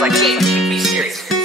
like, Jay, be serious.